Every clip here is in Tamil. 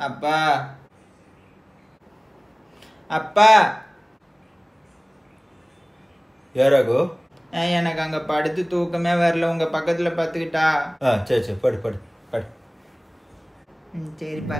அப்பா. அப்பா. யாராகோ எனக்கு அங்க படுத்து தூக்கமே வரல. உங்க பக்கத்துல பத்துக்கிட்டா ஆ சரி சரி. படு படு படு. ம், சரிப்பா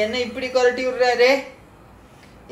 என்ன இப்படி கொரட்டி விடுறாரு?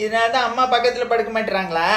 இதனால தான் அம்மா பக்கத்தில் படுக்க மாட்டுறாங்களா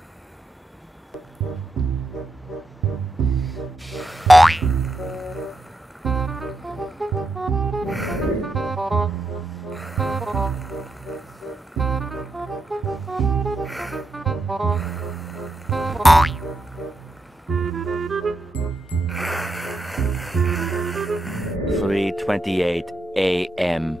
Three twenty-eight a.m.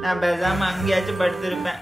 நான் பேசாம அங்கேயாச்சும் படுத்திருப்பேன்.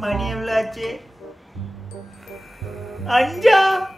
மணி எவ்வளோ ஆச்சு? அஞ்சா?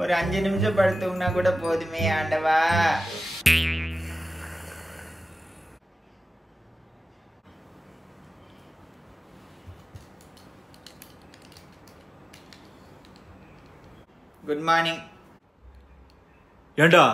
ஒரு அஞ்சு நிமிஷம் படுத்தோம்னா கூட போதுமே ஆண்டவா. குட் மார்னிங் ஏண்டா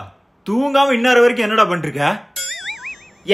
தூங்காம இன்னார வரைக்கும் என்னடா பண்ணிருக்க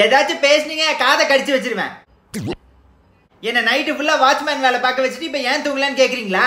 ஏதாச்சும் பேசுனீங்க காதை கடிச்சு வச்சிருவேன். என்ன நைட்டு ஃபுல்லா வாட்ச்மேன் வேலை பார்க்க வச்சுட்டு இப்ப ஏன் தூங்கலன்னு கேக்குறீங்களா?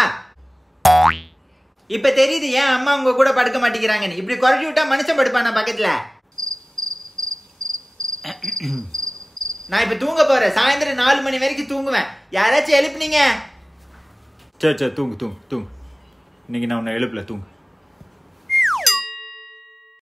இப்ப தெரியுது ஏன் அம்மா உங்க கூட படுக்க மாட்டேங்கிறாங்கன்னு. இப்படி குறைச்சி விட்டா மனுஷன் படுப்பானா பக்கத்துல? நான் இப்ப தூங்க போறேன். சாயந்தரம் நாலு மணி வரைக்கும் தூங்குவேன். யாராச்சும் எழுப்புனீங்க? சரி சரி தூங்கு தூங்கு தூங்கு. இன்னைக்கு நான் உன்னை எழுப்பல தூங்கு.